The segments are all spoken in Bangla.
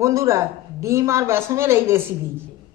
বন্ধুরা, ডিম আর বেসনের এই রেসিপি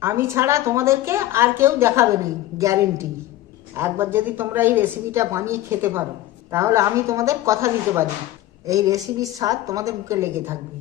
আমি ছাড়া তোমাদেরকে আর কেউ দেখাবে না গ্যারেন্টি একবার যদি তোমরা এই রেসিপিটা বানিয়ে খেতে পারো, তাহলে আমি তোমাদের কথা দিতে পারি। এই রেসিপির স্বাদ তোমাদের মুখে লেগে থাকবে।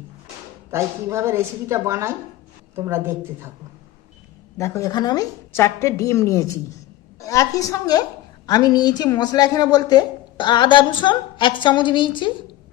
তাই কীভাবে রেসিপিটা বানাই, তোমরা দেখতে থাকো। দেখো, এখানে আমি চারটে ডিম নিয়েছি। একই সঙ্গে আমি নিয়েছি মশলা এখানে বলতে আদা রসুন এক চামচ নিয়েছি,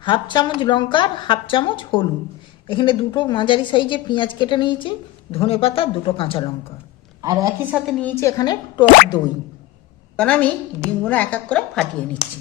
হাফ চামচ লঙ্কার হাফ চামচ হলুদ। এখানে দুটো মাঝারি সাইজের পেঁয়াজ কেটে নিয়েছি, ধনে পাতা, দুটো কাঁচা লঙ্কা। আর একই সাথে নিয়েছি এখানে টক দই। কারণ আমি ডিমগুলো এক এক করে ফাটিয়ে নিচ্ছি।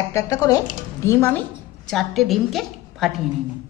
একটা একটা করে ডিম আমি চারটে ডিমকে ফাটিয়ে নিলাম।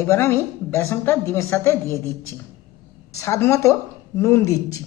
এইবার আমি বেসনটা ডিমের সাথে দিয়ে দিচ্ছি। স্বাদ মতো নুন দিচ্ছি।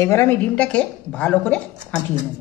এইবার আমি ডিমটাকে ভালো করে ফাটিয়ে নেব।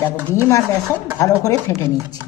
দেখো, ডিম আর বেসন ভালো করে ফেটে নিচ্ছি।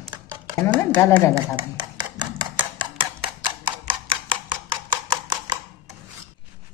কেননা ডালা ডালা থাকে।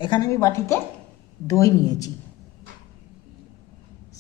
এখানে আমি বাটিতে দই নিয়েছি।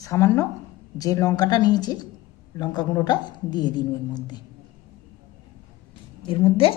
সামান্য যে লঙ্কাটা নিয়েছি, লঙ্কা গুঁড়োটা দিয়ে দিন এর মধ্যে। এর মধ্যে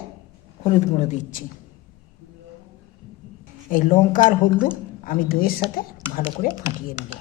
হলুদ গুঁড়ো দিচ্ছি। এই লঙ্কা আর হলুদ আমি দইয়ের সাথে ভালো করে ফাটিয়ে নেব।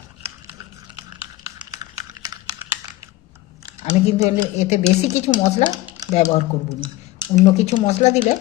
আমি কিন্তু এতে বেশি কিছু মশলা ব্যবহার করব না। অন্য কিছু মশলা দিলে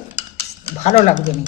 ভালো লাগবে না।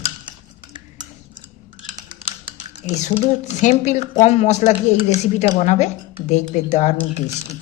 এই শুধু সিম্পল কম মশলা দিয়ে এই রেসিপিটা বানাবে, দেখবে দারুণ টেস্টি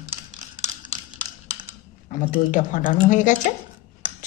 আমার দইটা ফাটানো হয়ে গেছে।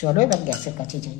চলো এবার গ্যাসের কাছে যাই।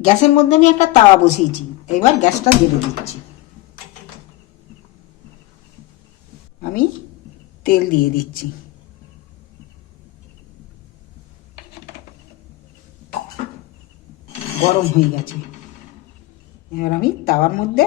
গ্যাসের মধ্যে আমি একটা তাওয়া বসিয়েছি। এবার গ্যাসটা জেলে দিচ্ছি। আমি তেল দিয়ে দিচ্ছি। গরম হয়ে গেছে। এবার আমি তাওয়ার মধ্যে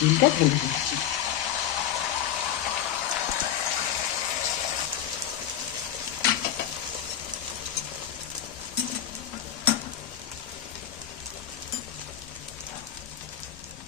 ডিমটা ঢেলে দিচ্ছি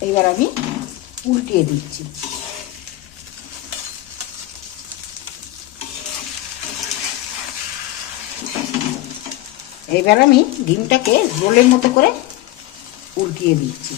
এইবার আমি উল্টিয়ে দিচ্ছি। এইবার আমি ডিমটাকে রোলের মতো করে উল্টিয়ে দিচ্ছি।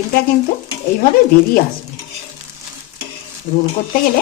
ডিমটা কিন্তু এইভাবে বেরিয়ে আসবে। রোল করতে গেলে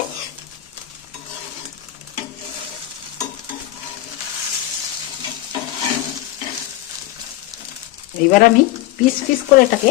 এইবার আমি পিস পিস করে এটাকে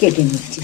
কেটে নিচ্ছি।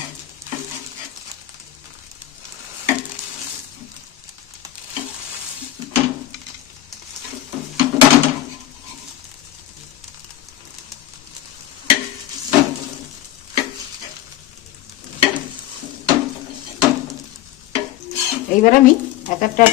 এইবার আমি এক একটা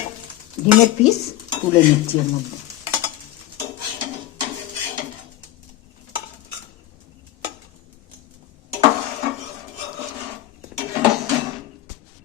ডিমের পিস তুলে নিচ্ছি এর মধ্যে।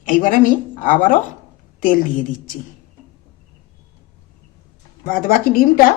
এইবার আমি আবারও তেল দিয়ে দিচ্ছি। বাদ বাকি ডিমটা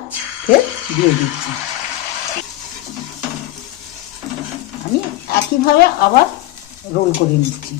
ফের দিয়ে দিচ্ছি। আমি একইভাবে আবার রোল করে নিচ্ছি।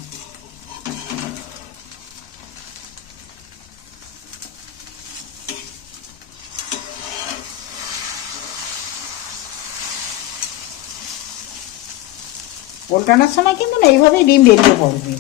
পোল্টানোর সময় কিন্তু না, এইভাবেই ডিম বেরিয়ে পড়বে।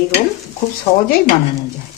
এই রোল খুব সহজেই বানানো যায়।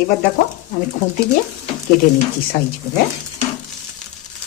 এইবার দেখো, আমি খুঁতি দিয়ে কেটে নিচ্ছি সাইজ করে,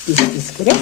পিস পিস করে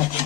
দেখো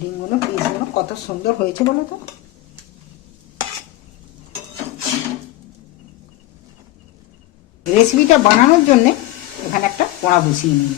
ডিমগুলো পিসগুলো কত সুন্দর হয়েছে বলো তো। রেসিপিটা বানানোর জন্যে এখানে একটা কড়া বসিয়ে নিই।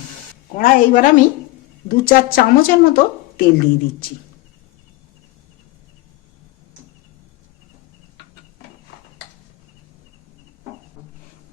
কড়া এইবার আমি দু চার চামচের মতো তেল দিয়ে দিচ্ছি।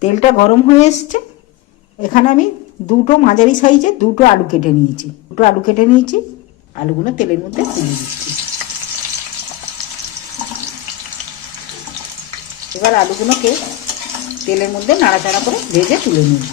তেলটা গরম হয়ে এসছে। এখানে আমি দুটো মাঝারি সাইজে দুটো আলু কেটে নিয়েছি। দুটো আলু কেটে নিয়েছি। আলুগুলো তেলের মধ্যে তুলে দিচ্ছি এবার আলুগুলোকে তেলের মধ্যে নাড়াচাড়া করে ভেজে তুলে নিন।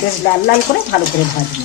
বেশ লাল লাল করে ভালো করে ভাজবো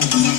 আলুগুলো।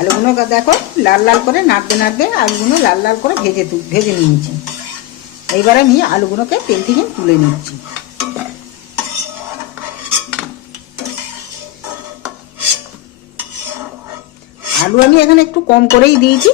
আলুগুলো দেখো লাল লাল করে নাড়তে নাড়তে আলুগুলো লাল লাল করে ভেজে ভেজে নিয়েছি। এইবার আমি আলুগুলোকে তেল থেকে তুলে নিচ্ছি। আলু আমি এখানে একটু কম করেই দিয়েছি।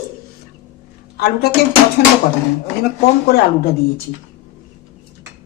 আলুটাকে পছন্দ করেনি। ওই জন্য কম করে আলুটা দিয়েছি।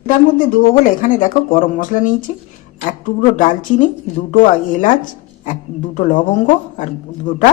এটার মধ্যে দেবো বলে এখানে দেখো গরম মশলা নিয়েছি, এক টুকরো ডালচিনি, দুটো এলাচ, এক, দুটো লবঙ্গ আর গোটা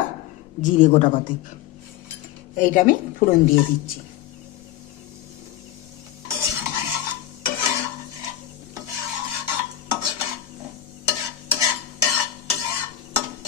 জিরে গোটা কতেক এইটা আমি ফোড়ন দিয়ে দিচ্ছি।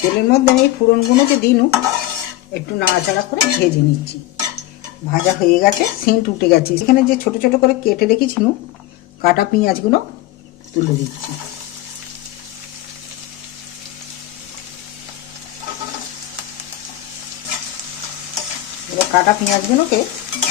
তেলের মধ্যে আমি ফোড়নগুলোকে দিনু, একটু নাড়াচাড়া করে ভেজে নিচ্ছি। ভাজা হয়ে গেছে, সেন্ট উঠে গেছে। এখানে যে ছোট ছোট করে কেটে রেখেছিল কাটা পেঁয়াজগুলো তুলে দিচ্ছি। এবার কাটা পেঁয়াজগুলোকে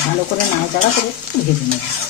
ভালো করে নাড়াচাড়া করে ভেজে নেব।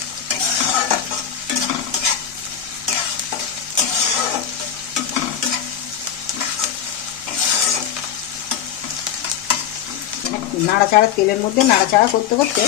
নাড়াচাড়া, তেলের মধ্যে নাড়াচাড়া করতে করতে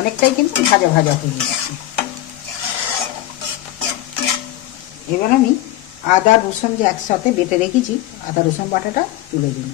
অনেকটাই কিন্তু ভাজা ভাজা হয়ে যাচ্ছে এবার আমি আদা, রসুন যে একসাথে বেটে রেখেছি, আদা, রসুন বাটাটা তুলে দিন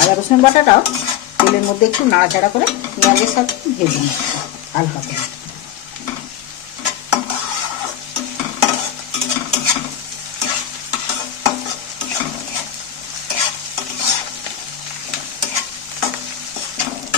আদা, রসুন বাটাটাও তেলের মধ্যে একটু নাড়াচাড়া করে পেঁয়াজের সাথে ভেজে নিচ্ছি হালকা করে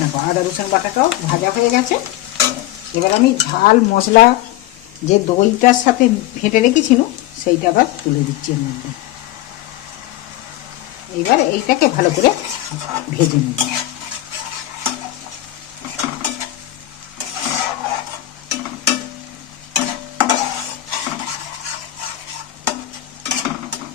দেখো আদা রসুন বাটাটাও ভাজা হয়ে গেছে। এবার আমি ঝাল, মশলা, যে দইটার সাথে ফেটে রেখেছিল সেইটা আবার তুলে দিচ্ছি এর মধ্যে। এইবার এইটাকে ভালো করে ভেজে নেব।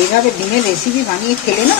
এইভাবে ডিমের রেসিপি বানিয়ে খেলে না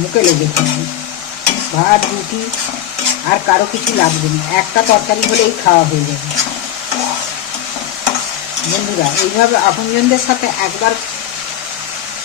মুখে লেগে থাকবে ভাত, রুটি আর কারও কিছু লাগবে না। একটা তরকারি হলেই খাওয়া হয়ে যাবে। বন্ধুরা, এইভাবে আপনজনদের সাথে একবার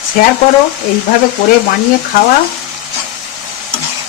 শেয়ার করো, এইভাবে করে বানিয়ে খাওয়া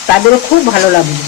তাদেরও খুব ভালো লাগবে।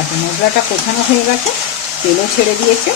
এখন মশলাটা কোথানো হয়ে গেছে, তেলও ছেড়ে দিয়েছে।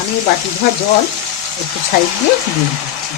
আমি বাটি ধোয়া জল একটু সাইড দিয়ে দিয়ে দিচ্ছি।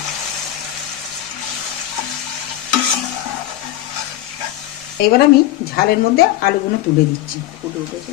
এবার আমি ঝালের মধ্যে আলুগুলো তুলে দিচ্ছি।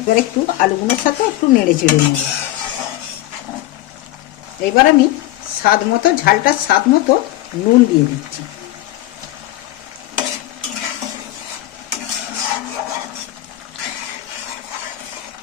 এবার একটু আলুগুলোর সাথে একটু নেড়ে চেড়ে নেব। এবার আমি স্বাদ মতো ঝালটা স্বাদ মতো নুন দিয়ে দিচ্ছি।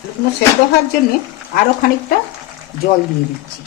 আলুগুলো সেদ্ধ হওয়ার জন্যে আরও খানিকটা জল দিয়ে দিচ্ছি।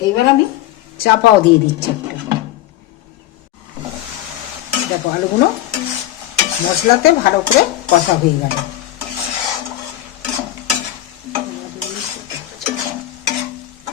এইবার আমি চাপাও দিয়ে দিচ্ছি। দেখো আলুগুলো মশলাতে ভালো করে কষা হয়ে গেল।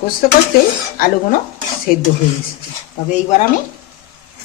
কষতে কষতেই আলুগুলো সেদ্ধ হয়ে এসেছে। তবে এইবার আমি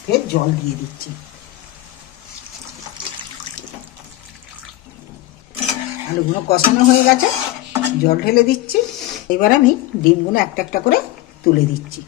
ফের জল দিয়ে দিচ্ছি। আলুগুলো কষানো হয়ে গেছে, জল ঢেলে দিচ্ছি। এবার আমি ডিমগুলো একটা একটা করে তুলে দিচ্ছি।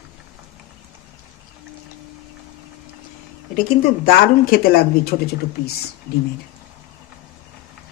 এটা কিন্তু দারুণ খেতে লাগবে ছোট ছোট পিস ডিমের।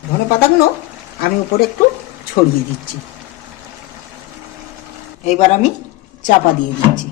ধনে পাতাগুলো আমি উপরে একটু ছড়িয়ে দিচ্ছি। এইবার আমি চাপা দিয়ে দিচ্ছি।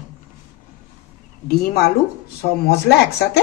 ডিম, আলু সব মশলা একসাথে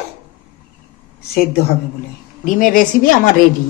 সেদ্ধ হবে বলে। ডিমের রেসিপি আমার রেডি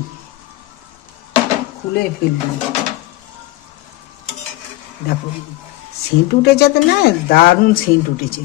খুলে ফেলবি। দেখো, সেন্ট উঠেছে তো না? দারুণ সেন্ট উঠেছে।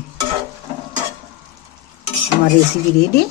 আমার রেসিপি রেডি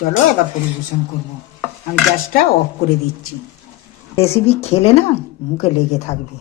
চলো এবার পরিবেশন করব। আমি গ্যাসটা অফ করে দিচ্ছি। রেসিপি খেলে না মুখে লেগে থাকবে।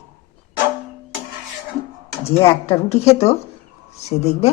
যে একটা রুটি খেত সে দেখবে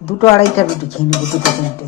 দুটো আড়াইটা রুটি খেয়ে নেবে দুটো তিনটে।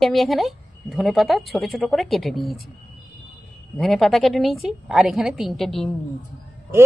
আমি এখানে ধনে পাতা ছোট ছোট করে কেটে নিয়েছি। ধনে পাতা কেটে নিয়েছি আর এখানে তিনটে ডিম নিয়েছি।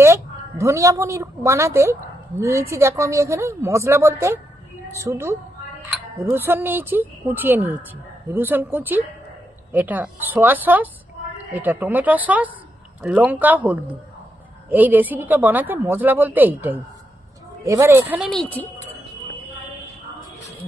এ ধনিয়া পনির বানাতে নিয়েছি দেখো আমি এখানে মশলা বলতে। শুধু রসুন নিয়েছি, কুচিয়ে নিয়েছি। রসুন কুচি, এটা সোয়া সস এটা টমেটো সস লঙ্কা, হলদি। এই রেসিপিটা বানাতে মশলা বলতে এইটাই। এবার এখানে নিয়েছি,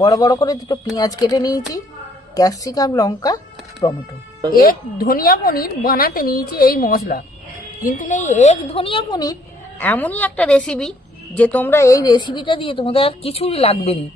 বড় বড় করে দুটো পেঁয়াজ কেটে নিয়েছি, ক্যাপসিকাম, লঙ্কা, টমেটো। এক ধনিয়া পনির বানাতে নিয়েছি এই মশলা। কিন্তু এই এক ধনিয়া পনির এমনই একটা রেসিপি যে তোমরা এই রেসিপিটা দিয়ে তোমাদের আর কিছুই লাগবে না।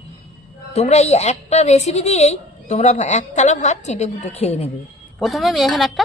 তোমরা এই একটা রেসিপি দিয়েই তোমরা এক থালা ভাত, চেটে বুটে খেয়ে নেবে। প্রথমে আমি এখানে একটা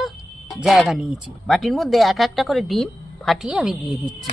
জায়গা নিয়েছি। বাটির মধ্যে এক একটা করে ডিম ফাটিয়ে আমি দিয়ে দিচ্ছি।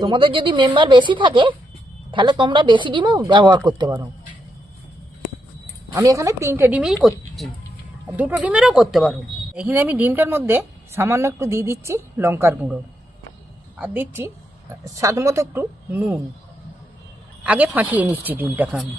তোমাদের যদি মেম্বার বেশি থাকে, তাহলে তোমরা বেশি ডিমও ব্যবহার করতে পারো। আমি এখানে তিনটে ডিমই করছি। দুটো ডিমেরও করতে পারো। এখানে আমি ডিমটার মধ্যে সামান্য একটু দিয়ে দিচ্ছি লঙ্কার গুঁড়ো। আর দিচ্ছি স্বাদ মতো একটু নুন। আগে ফাটিয়ে নিচ্ছি ডিমটাকে আমি।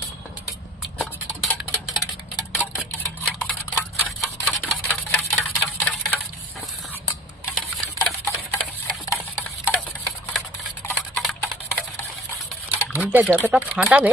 ডিমটা যতটা ফাটাবে,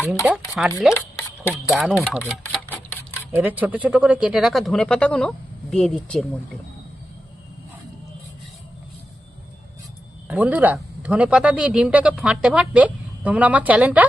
ডিমটা ফাটলে খুব দারুণ হবে। এবার ছোট ছোট করে কেটে রাখা ধনে পাতাগুলো দিয়ে দিচ্ছি এর মধ্যে। বন্ধুরা, ধনে পাতা দিয়ে ডিমটাকে ফাঁটতে ফাঁটতে তোমরা আমার চ্যানেলটা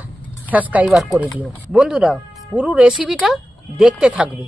সাবস্ক্রাইবার করে দিও। বন্ধুরা, পুরো রেসিপিটা দেখতে থাকবে।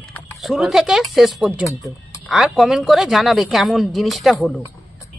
শুরু থেকে শেষ পর্যন্ত। আর কমেন্ট করে জানাবে কেমন জিনিসটা হলো।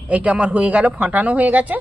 এইটা আমার হয়ে গেল, ফাঁটানো হয়ে গেছে।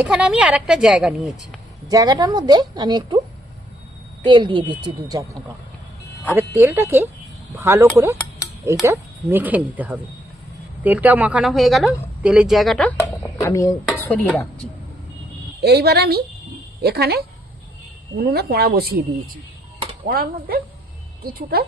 এখানে আমি আর একটা জায়গা নিয়েছি। জায়গাটার মধ্যে আমি একটু তেল দিয়ে দিচ্ছি দু চার ফোঁটা। এবার তেলটাকে ভালো করে এইটা মেখে নিতে হবে। তেলটা মাখানো হয়ে গেল, তেলের জায়গাটা আমি সরিয়ে রাখছি। এইবার আমি এখানে উনুনে কোড়া বসিয়ে দিয়েছি। কোড়ার মধ্যে কিছুটা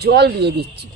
জল দিয়ে দিচ্ছি।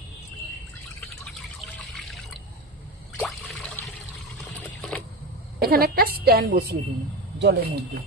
এখানে একটা স্ট্যান্ড বসিয়ে দিন জলের মধ্যে।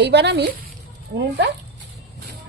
এইবার আমি উনুনটা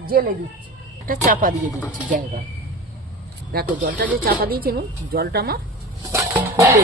জেলে দিচ্ছি। একটা চাপা দিয়ে দিচ্ছি জায়গা। দেখো, জলটা যে চাপা দিয়েছিলাম জলটা আমার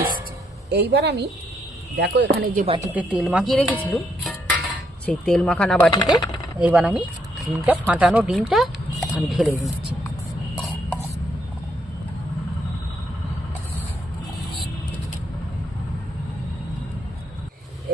এসছে এইবার আমি, দেখো, এখানে যে বাটিতে তেল মাখিয়ে রেখেছিল, সেই তেল মাখানা বাটিতে এইবার আমি ডিমটা, ফাটানো ডিমটা আমি ঢেলে দিচ্ছি।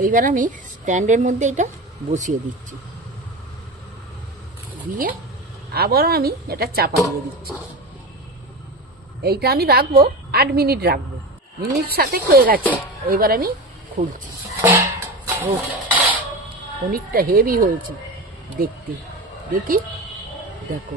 এইবার আমি স্ট্যান্ডের মধ্যে এটা বসিয়ে দিচ্ছি। দিয়ে আবারও আমি এটা চাপা দিয়ে দিচ্ছি। এইটা আমি রাখব, আট মিনিট রাখব। মিনিট সাথে হয়ে গেছে, এইবার আমি খুলছি। ও হেভি হয়েছে দেখতে। দেখি, দেখো,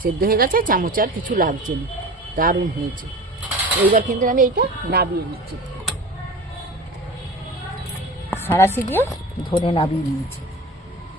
সেদ্ধ হয়ে গেছে, চামচ আর কিছু লাগছে না, দারুণ হয়েছে। এইবার কিন্তু আমি এইটা নাবিয়ে নিচ্ছি। সারাসি দিয়ে ধরে নাবিয়ে নিয়েছি।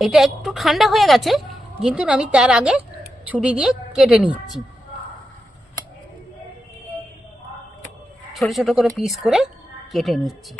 এটা একটু ঠান্ডা হয়ে গেছে কিন্তু আমি তার আগে ছুরি দিয়ে কেটে নিচ্ছি। ছোট ছোট করে পিস করে কেটে নিচ্ছি।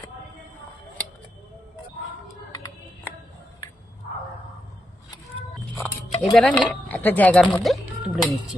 এবার আমি একটা জায়গার মধ্যে তুলে নিচ্ছি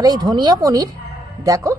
আমার এই ধনিয়া পনির, দেখো,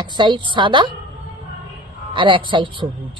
এক সাইড সাদা আর এক সাইড সবুজ।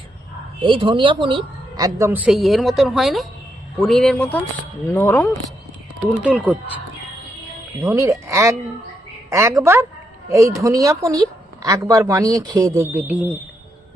এই ধনিয়া পনির একদম সেই এর মতন হয় না, পনিরের মতন নরম তুলতুল করছে। ধনির এক, একবার এই ধনিয়া পনির একবার বানিয়ে খেয়ে দেখবে ডিম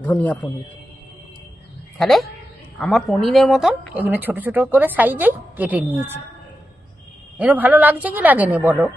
ধনিয়া পনির। তাহলে আমার পনিরের মতন এগুলো ছোট ছোট করে সাইজেই কেটে নিয়েছি। এগুলো ভালো লাগছে কি লাগে লাগেনি বলো?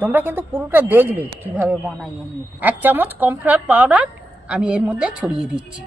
তোমরা কিন্তু পুরোটা দেখবে কীভাবে বানাই আমি। এক চামচ কমফ্লাওয়ার পাউডার আমি এর মধ্যে ছড়িয়ে দিচ্ছি।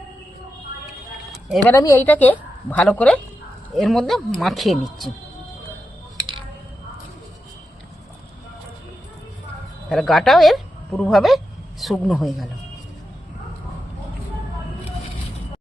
এবার আমি এইটাকে ভালো করে এর মধ্যে মাখিয়ে নিচ্ছি। তাহলে গাটাও এর পুরোভাবে শুকনো হয়ে গেল।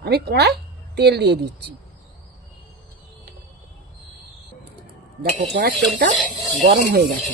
আমি কড়ায় তেল দিয়ে দিচ্ছি। দেখো কড়ার তেলটা গরম হয়ে গেছে।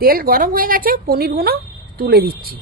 তেল গরম হয়ে গেছে পনিরগুলো তুলে দিচ্ছি।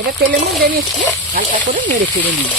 এবার তেলের মধ্যে আমি হালকা করে নেড়ে চেড়ে নিই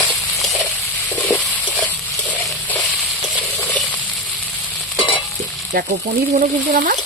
দেখো পনিরগুলো কিন্তু আমার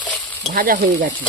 ভাজা হয়ে গেছে।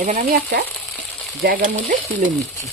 এবার আমি একটা জায়গার মধ্যে তুলে নিচ্ছি।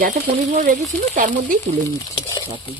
যাতে পনিরগুলো রেখেছিল তার মধ্যেই তুলে নিচ্ছি। তাতেই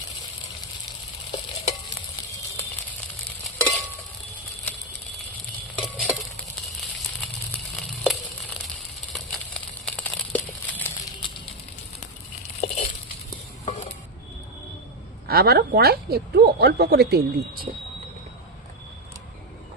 আবারও কড়াই একটু অল্প করে তেল দিচ্ছে।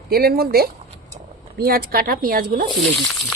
তেলের মধ্যে পেঁয়াজ কাটা পেঁয়াজগুলো তুলে দিচ্ছি।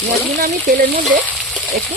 পেঁয়াজগুলো আমি তেলের মধ্যে একটু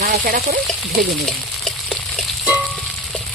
নাড়াচাড়া করে ভেজে নেব।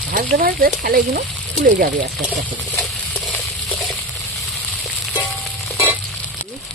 ভাজতে ভাজতে তাহলে এগুলো ফুলে যাবে আস্তে আস্তে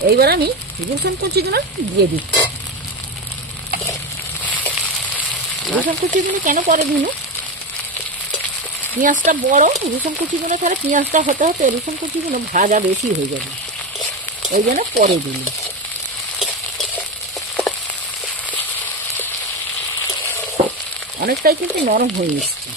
এইবার আমি রসুন কুচিগুলো দিয়ে দিচ্ছি। রসুন কুচিগুলো কেন পরে দিন পেঁয়াজটা বড় রসুন কুচিগুলো তাহলে পেঁয়াজটা হতে হতে রসুন কুচিগুলো ভাজা বেশি হয়ে যাবে। ওই জন্য পরে দিন অনেকটাই কিন্তু নরম হয়ে এসছে।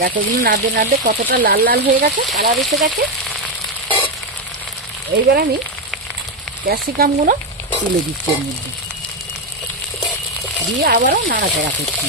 দেখো এগুলো নাড়তে নাড়তে কতটা লাল লাল হয়ে গেছে কালার এসে গেছে। এইবার আমি ক্যাপসিকামগুলো তুলে দিচ্ছি এর মধ্যে। দিয়ে আবারও নাড়াচাড়া করছি।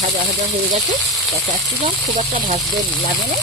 ভাজা ভাজা হয়ে গেছে। ক্যাপসিকাম খুব একটা ভাজতে লাগে না।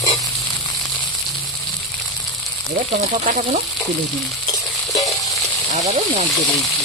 এবার টমেটো কাটাগুলো তুলে দিন। আবারও নাড়তে রয়েছি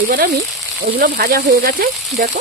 এইবার আমি ওগুলো ভাজা হয়ে গেছে, দেখো।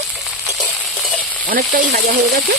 অনেকটাই ভাজা হয়ে গেছে।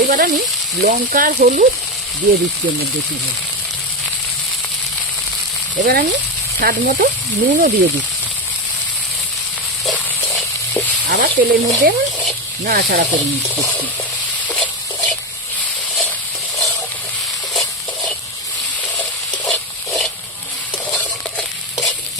এইবার আমি লঙ্কার হলুদ দিয়ে দিচ্ছি এর মধ্যে তুলে এবার আমি স্বাদ মতো নুনও দিয়ে দিচ্ছি। আবার তেলের মধ্যে নাড়াচাড়া করে নিচ্ছি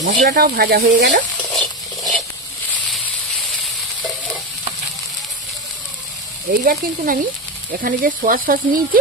মশলাটাও ভাজা হয়ে গেল। এইবার কিন্তু আমি এখানে যে সোয়া সস নিয়েছি,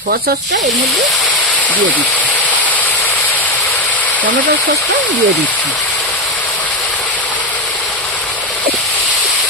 সোয়া সসটা এর মধ্যে দিয়ে দিচ্ছি। টমেটোর সসটা দিয়ে দিচ্ছি।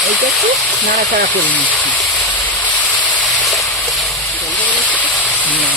এইটা একটু নাড়াচাড়া করে নিচ্ছি।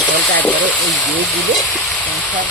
জলটা একবারে ওই দিয়ে দিলে সব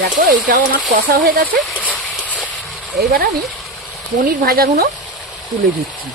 দেখো, এইটাও আমার কষা হয়ে গেছে। এইবার আমি পনির ভাজাগুলো তুলে দিচ্ছি।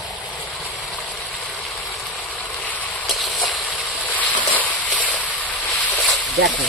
দেখো,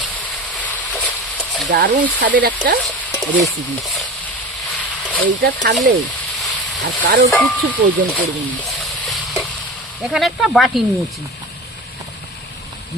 দারুণ স্বাদের একটা রেসিপি এইটা থাকলে আর কারোর কিচ্ছু প্রয়োজন পড়বে না। এখানে একটা বাটি নিয়েছি।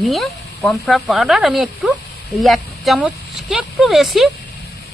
নিয়ে কর্নফ্লাওয়ার পাউডার, আমি একটু এই এক চামচকে একটু বেশি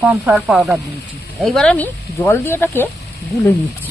কর্নফ্লাওয়ার পাউডার দিয়েছি। এইবার আমি জল দিয়ে এটাকে গুলে নিচ্ছি।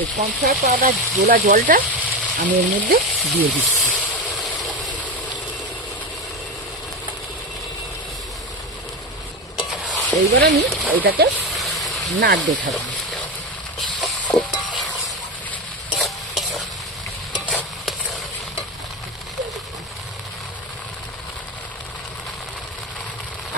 এই কর্নফ্লাওয়ার পাউডার গোলা জলটা আমি এর মধ্যে দিয়ে দিচ্ছি। এইবার আমি এটাকে নাড়তে থাকব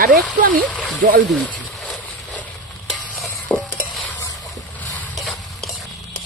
আরও একটু আমি জল দিয়েছি।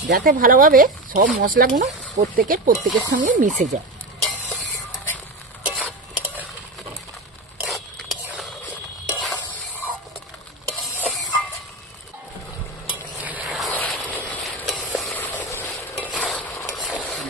যাতে ভালোভাবে সব মশলাগুলো প্রত্যেকের প্রত্যেকের সঙ্গে মিশে যায়।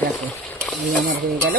দেখো, এই আমার হয়ে গেল।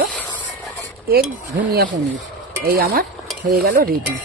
এক ধনিয়া পনির। এই আমার হয়ে গেল রেডি।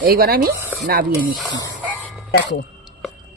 এইবার আমি নাবিয়ে নিচ্ছি। দেখো,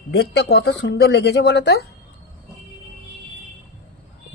দেখতে কত সুন্দর লেগেছে বলো তো?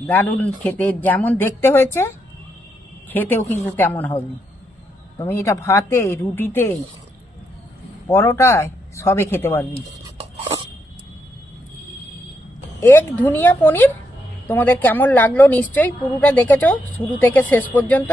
দারুণ খেতে, যেমন দেখতে হয়েছে, খেতেও কিন্তু তেমন হবে। তুমি এটা ভাতে, রুটিতে পরোটায় সবে খেতে পারবি। এক ধুনিয়া, পনির, তোমাদের কেমন লাগল নিশ্চয়ই পুরোটা দেখেছ, শুরু থেকে শেষ পর্যন্ত।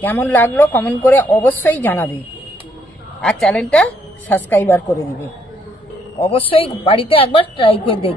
কেমন লাগল কমেন্ট করে অবশ্যই জানাবে। আর চ্যানেলটা সাবস্ক্রাইবার করে দিবে। অবশ্যই বাড়িতে একবার ট্রাই করে দেখবে।